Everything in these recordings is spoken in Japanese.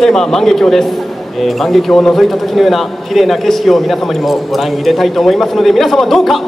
テーマ万華鏡です、えー、万華鏡を覗いた時のような綺麗な景色を皆様にもご覧入れたいと思いますので皆様どうか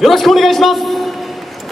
よろしくお願いします。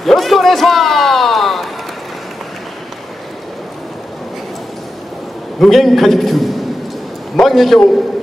よろしくお願いします。無限カジプトゥ万華鏡。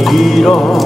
な色。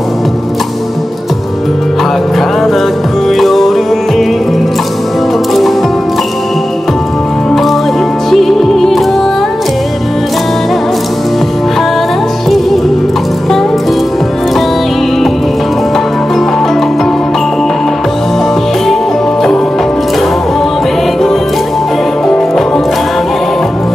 儚く夜に。溶け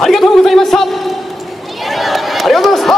ありがとうございました。ありがとうございました。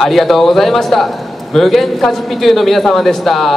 ありがとうございました。無限カジピトゥの皆様でした